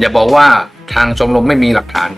อย่าบอกว่าทางชมรมไม่มีหลักฐาน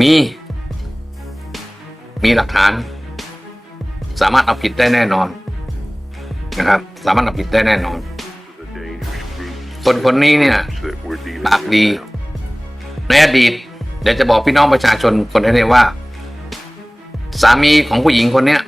มี มีหลักฐาน สามารถเอาผิดได้แน่นอนนะครับ สามารถเอาผิดได้แน่นอน คนคนนี้เนี่ยปากดี ในอดีต เดี๋ยวจะบอกพี่น้องประชาชนคนนี้เลยว่า สามีของผู้หญิงคนเนี้ย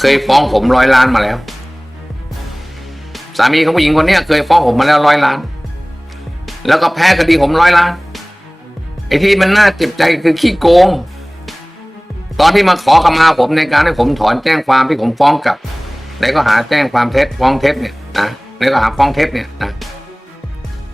เคยฟ้องผมร้อยล้านมาแล้ว สามีของผู้หญิงคนเนี้ยเคยฟ้องผมมาแล้วร้อยล้าน แล้วก็แพ้คดีผมร้อยล้าน ไอ้ที่มันน่าเจ็บใจคือขี้โกง ตอนที่มาขอขมาผมในการให้ผมถอนแจ้งความที่ผมฟ้องกลับในข้อหาแจ้งความเท็จฟ้องเท็จเนี่ยนะในข้อหาฟ้องเท็จเนี่ยนะ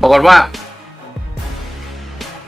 ปรากฏว่า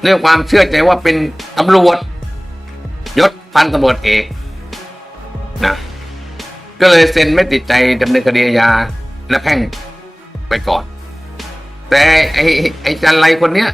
เรื่องความเชื่อใจว่าเป็นตำรวจยศพันตำรวจเอกนะก็เลยเซ็นไม่ติดใจดำเนินคดีอาญาและแพ่งไปก่อน แต่ไอ้ไอ้จันไรคนเนี้ย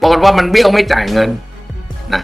ปรากฏว่ามันเบี้ยวไม่จ่ายเงินนะ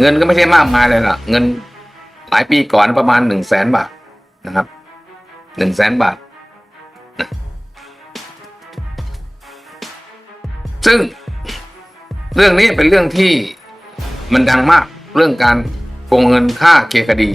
เงินก็ไม่ใช่มากมายเลยล่ะ เงินหลายปีก่อนประมาณหนึ่งแสนบาทนะครับหนึ่งแสนบาทนะซึ่งเรื่องนี้เป็นเรื่องที่มันดังมากเรื่องการโกงเงินค่าเคคดี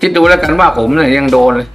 คิดดูแล้วกันว่าผมเนี่ยยังโดนเลย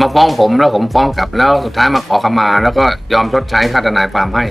มาฟ้องผมแล้วผมฟ้องกลับแล้วสุดท้ายมาขอขมา แล้วก็ยอมชดใช้ค่าทนายความให้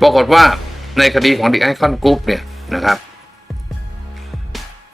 ปรากฏว่าในคดีของดิไอคอนกรุ๊ปเนี่ยนะครับ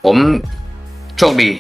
ผมโชคดี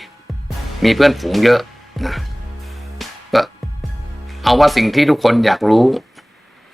มีเพื่อนฝูงเยอะนะก็เอาว่าสิ่งที่ทุกคนอยากรู้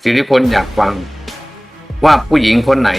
สิ่งที่คนอยากฟัง ว่าผู้หญิงคนไหน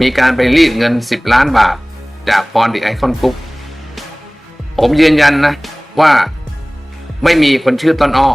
มีการไปรีดเงินสิบล้านบาท จากพรดิไอคอนกรุ๊ปผมยืนยันนะว่า ไม่มีคนชื่อต้นอ้อ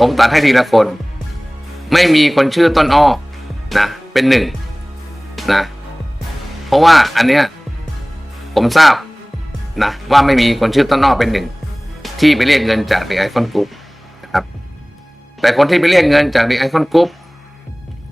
ผมตัดให้ทีละคน ไม่มีคนชื่อต้นอ้อนะเป็นหนึ่งนะเพราะว่าอันเนี้ยผมทราบนะว่าไม่มีคนชื่อต้นอ้อเป็นหนึ่งที่ไปเรียกเงินจากดิไอคอนกรุ๊ปนะครับแต่คนที่ไปเรียกเงินจากดิไอคอนกรุ๊ป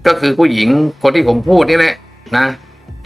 ก็คือผู้หญิงคนที่ผมพูดนี่แหละนะ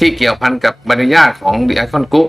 ที่เกี่ยวพันกับบรรยาของดิไอคอนกรุ๊ป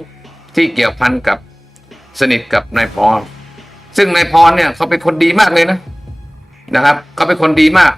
ที่เกี่ยวพันกับสนิทกับนายพร ซึ่งนายพรเนี่ยเขาเป็นคนดีมากเลยนะนะครับเขาเป็นคนดีมาก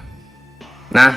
นะ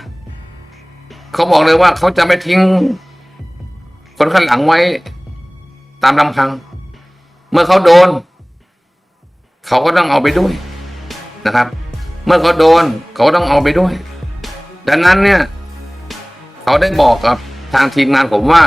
เขาบอกเลยว่าเขาจะไม่ทิ้ง คนข้างหลังไว้ ตามลำพัง เมื่อเขาโดน เขาก็ต้องเอาไปด้วยนะครับ เมื่อเขาโดนเขาก็ต้องเอาไปด้วย ดังนั้นเนี่ย เขาได้บอกกับทางทีมงานผมว่า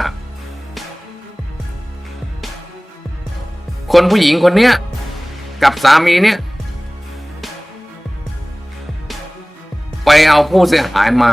คนผู้หญิงคนเนี้ย กับสามีเนี่ย ไปเอาผู้เสียหายมา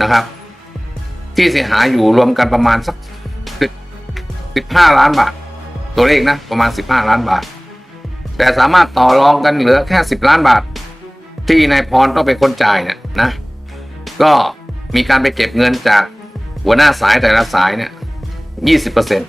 นะครับ ที่เสียหายอยู่รวมกันประมาณสักสิบสิบห้าล้านบาท ตัวเลขนะประมาณสิบห้าล้านบาท แต่สามารถต่อรองกันเหลือแค่สิบล้านบาท ที่นายพรต้องเป็นคนจ่ายเนี่ยนะ ก็มีการไปเก็บเงินจากหัวหน้าสายแต่ละสายเนี่ยยี่สิบเปอร์เซ็นต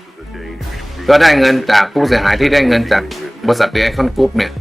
ก็ได้เงินจากผู้เสียหายที่ได้เงินจากบริษัทเดคอนกรุ๊ปเนี่ย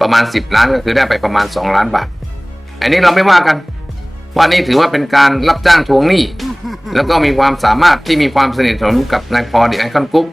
ประมาณสิบล้านก็คือได้ไปประมาณสองล้านบาท อันนี้เราไม่ว่ากัน ว่านี่ถือว่าเป็นการรับจ้างทวงหนี้ แล้วก็มีความสามารถที่มีความสนิทสนมกับนายพรดิไอคอนกรุ๊ป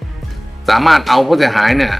สามารถเอาผู้เสียหายเนี่ย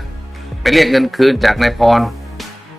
ไปเรียกเงินคืนจากนายพร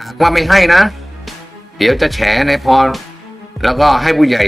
หากว่าไม่ให้นะ เดี๋ยวจะแฉนายพร แล้วก็ให้ผู้ใหญ่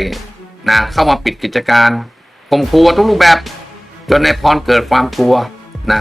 นะเข้ามาปิดกิจการข่มขู่ทุกรูปแบบ จนนายพรเกิดความกลัวนะ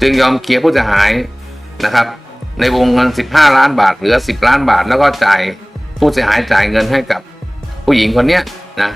จึงยอมเคลียร์ผู้เสียหายนะครับ ในวงเงิน 15 ล้านบาทเหลือ 10 ล้านบาท แล้วก็จ่ายผู้เสียหายจ่ายเงินให้กับผู้หญิงคนเนี้ยนะ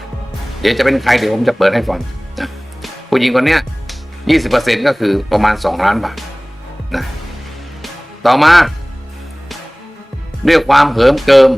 เดี๋ยวจะเป็นใครเดี๋ยวผมจะเปิดให้ฟังนะผู้หญิงคนเนี้ย20%ก็คือประมาณ 2 ล้านบาทนะต่อมาด้วยความเหิมเกิม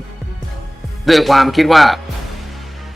ด้วยความคิดว่า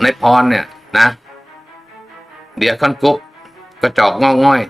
ในพรเนี่ยนะเดี๋ยวคอนกรุ๊ปกระจอกงอกง่อย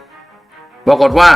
ปรากฏว่า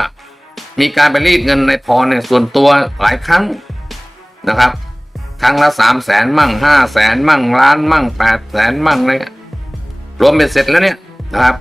มีการไปรีดเงินในพรเนี่ยส่วนตัวหลายครั้งนะครับ ครั้งละสามแสนมั่งห้าแสนมั่งล้านมั่งแปดแสนมั่งอะไรเงี้ยรวมเป็นเสร็จแล้วเนี่ยนะครับ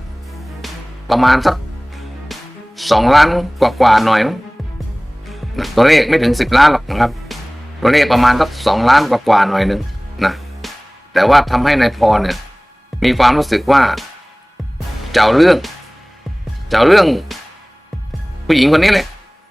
ประมาณสักสองล้านกว่าๆหน่อยมั้งนะตัวเลขไม่ถึงสิบล้านหรอกนะครับ ตัวเลขประมาณสักสองล้านกว่าๆหน่อยหนึ่งนะแต่ว่าทำให้ในายพรเนี่ย มีความรู้สึกว่า เจ้าเรื่อง เจ้าเรื่อง ผู้หญิงคนนี้แหละ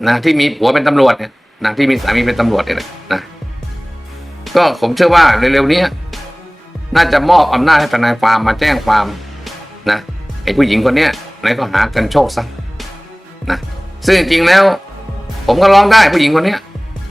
นะที่มีผัวเป็นตำรวจเนี่ยนะที่มีสามีเป็นตำรวจเนี่ยแหละนะก็ผมเชื่อว่าเร็วๆนี้น่าจะมอบอำนาจให้ทนายความมาแจ้งความนะไอ้ผู้หญิงคนเนี้ยในข้อหากันโชคทรัพย์นะซึ่งจริงๆแล้ว ผมก็ร้องได้ผู้หญิงคนเนี้ย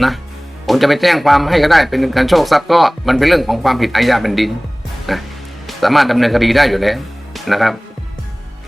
นะผมจะไปแจ้งความให้ก็ได้เป็นการโชคทรัพย์ก็มันเป็นเรื่องของความผิดอาญาแผ่นดินนะสามารถดำเนินคดีได้อยู่แล้วนะครับ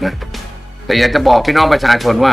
นะแต่อยากจะบอกพี่น้องประชาชนว่า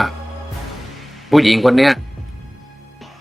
ผู้หญิงคนเนี้ย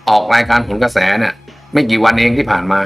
ออกรายการผลกระแสเนี่ย ไม่กี่วันเองที่ผ่านมา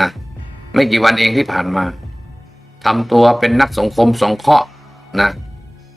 นะไม่กี่วันเองที่ผ่านมาทำตัวเป็นนักสงคมสงเคราะห์นะ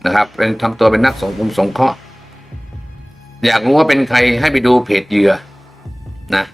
นะครับ เป็นทำตัวเป็นนักสงคมสงเคราะห์อยากรู้ว่าเป็นใครให้ไปดูเพจเหยื่อนะ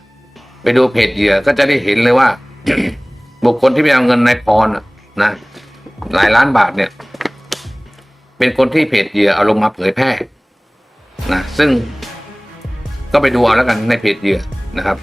ไปดูเพจเหยื่อก็จะได้เห็นเลยว่า บุคคลที่ไปเอาเงินนายพรนะนะหลายล้านบาทเนี่ย เป็นคนที่เพจเหยื่อเอาลงมาเผยแพร่ นะซึ่งก็ไปดูเอาแล้วกันในเพจเหยื่อนะครับ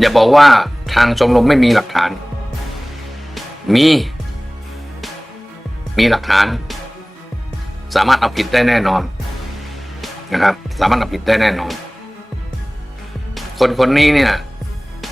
อย่าบอกว่าทางชมรมไม่มีหลักฐาน มี มีหลักฐาน สามารถเอาผิดได้แน่นอนนะครับ สามารถเอาผิดได้แน่นอน คนคนนี้เนี่ย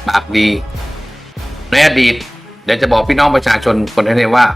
ปากดีในอดีต เดี๋ยวจะบอกพี่น้องประชาชนคนนี้ว่า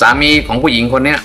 สามีของผู้หญิงคนเนี้ย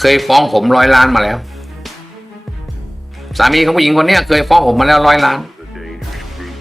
เคยฟ้องผมร้อยล้านมาแล้ว สามีของผู้หญิงคนเนี้ยเคยฟ้องผมมาแล้วร้อยล้าน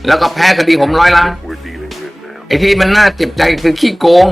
แล้วก็แพ้คดีผมร้อยล้านไอ้ที่มันน่าเจ็บใจคือขี้โกง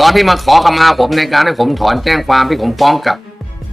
ตอนที่มาขอขมาผมในการให้ผมถอนแจ้งความที่ผมฟ้องกลับ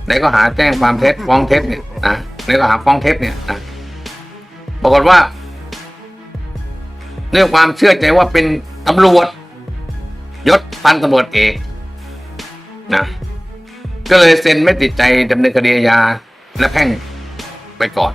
ในข้อหาแจ้งความเท็จฟ้องเท็จเนี่ยนะในข้อหาฟ้องเท็จเนี่ยนะปรากฏว่า ด้วยความเชื่อใจว่าเป็นตำรวจยศพันตำรวจเอกนะก็เลยเซ็นไม่ติดใจดำเนินคดีอาและแพ่งไปก่อน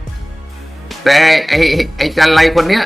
แต่ไอ้ไอ้ไอ้จันไรคนเนี้ย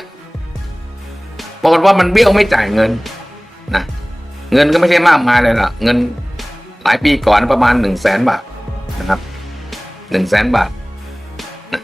ปรากฏว่ามันเบี้ยวไม่จ่ายเงินนะเงินก็ไม่ใช่มากมายเลยล่ะ เงินหลายปีก่อนประมาณหนึ่งแสนบาทนะครับหนึ่งแสนบาทนะ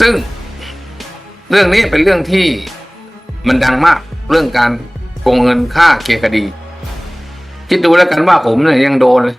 ซึ่ง เรื่องนี้เป็นเรื่องที่มันดังมากเรื่องการโกงเงินค่าเคคดี คิดดูแล้วกันว่าผมเนี่ยยังโดนเลย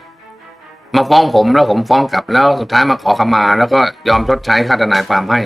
มาฟ้องผมแล้วผมฟ้องกลับแล้วสุดท้ายมาขอขมา แล้วก็ยอมชดใช้ค่าทนายความให้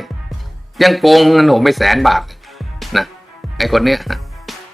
ยังโกงเงินผมไปแสนบาทนะไอ้คนเนี้ย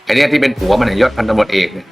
ไอ้เนี้ยที่เป็นผัวมันเนี่ยยศพันตำรวจเอกเนี่ย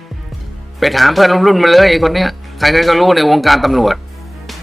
ไปถามเพื่อนรุ่นมาเลยไอ้คนเนี้ยใครๆก็รู้ในวงการตำรวจ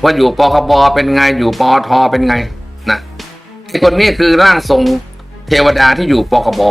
ว่าอยู่ปคบเป็นไงอยู่ปอทเป็นไงนะไอ้คนนี้คือร่างทรง เทวดาที่อยู่ปคบ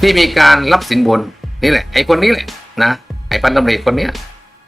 ที่มีการรับสินบนนี่แหละ ไอ้คนนี้แหละนะไอ้พันตำรวจเอกคนเนี้ย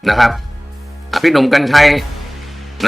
นะครับอะพี่หนุ่มกัญชัย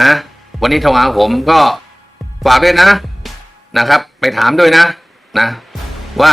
นะ วันนี้ทรหาผมก็ฝากด้วยนะนะครับ ไปถามด้วยนะนะ ว่า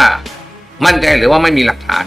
มั่นใจหรือว่าไม่มีหลักฐาน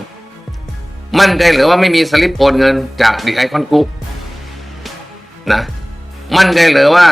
มั่นใจหรือว่าไม่มีสลิปโอนเงินจากดีไอคอนกรุ๊ปนะมั่นใจหรือว่า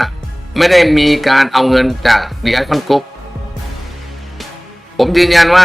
ไม่ได้มีการเอาเงินจากดีไอคอนกรุ๊ป ผมยืนยันว่า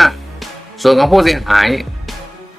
ส่วนของผู้เสียหาย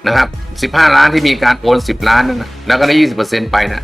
นะครับ15ล้านที่มีการโอน10ล้านนั่นนะแล้วก็ได้20%ไปนะ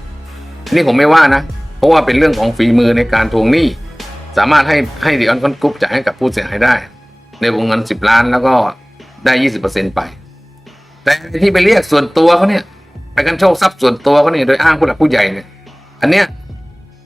นี่ผมไม่ว่านะ เพราะว่าเป็นเรื่องของฝีมือในการทวงหนี้ สามารถให้ให้ดีออนคอนกรุ๊ปจ่ายให้กับผู้เสียหายได้ ในวงเงิน10ล้านแล้วก็ได้20%ไป แต่ที่ไปเรียกส่วนตัวเขาเนี่ยไปกันโชคทรัพย์ส่วนตัวเขาเนี่ยโดยอ้างผู้หลักผู้ใหญ่เนี่ย อันเนี้ย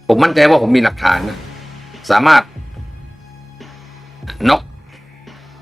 ผมมั่นใจว่าผมมีหลักฐานนะสามารถนก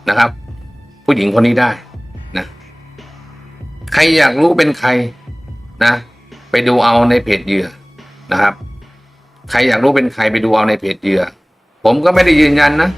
นะครับ ผู้หญิงคนนี้ได้นะใครอยากรู้เป็นใครนะ ไปดูเอาในเพจเหยื่อนะครับ ใครอยากรู้เป็นใครไปดูเอาในเพจเหยื่อ ผมก็ไม่ได้ยืนยันนะ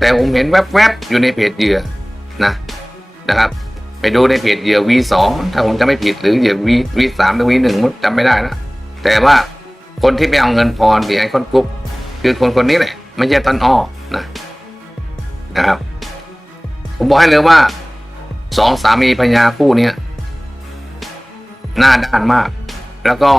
แต่ผมเห็นแวบๆอยู่ในเพจเหยื่อนะนะครับ ไปดูในเพจเหยื่อ V2 ถ้าผมจะไม่ผิดหรือเหยื่อ V V3 หรือ V1 มุดจำไม่ได้นะแต่ว่าคนที่ไปเอาเงินพรดีไอคอนกรุ๊ปคือคนคนนี้แหละ ไม่ใช่ต้นอ้อนะนะครับ ผมบอกให้เลยว่าสองสามีภรรยาคู่เนี้ยหน้าด้านมาก แล้วก็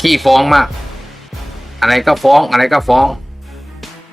ขี้ฟ้องมาก อะไรก็ฟ้องอะไรก็ฟ้อง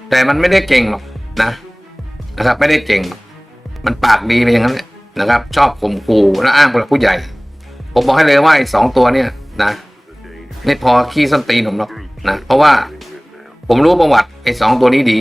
แต่มันไม่ได้เก่งหรอกนะ นะครับ ไม่ได้เก่ง มันปากดีไปอย่างนั้นนะครับ ชอบข่มขู่และอ้างผู้หลักผู้ใหญ่ ผมบอกให้เลยว่าไอ้สองตัวเนี่ยนะไม่พอขี้ส้นตีนผมหรอกนะเพราะว่าผมรู้ประวัติไอ้สองตัวนี้ดี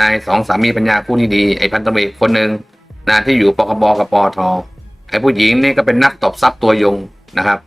นายสองสามีปัญญาคู่นี้ดีไอ้พันตำรวจเอกคนหนึ่งนะที่อยู่ปคบกับปอทไอ้ผู้หญิงนี่ก็เป็นนักตบทรัพย์ตัวยงนะครับ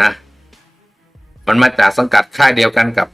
นะมันมาจากสังกัดค่ายเดียวกันกับ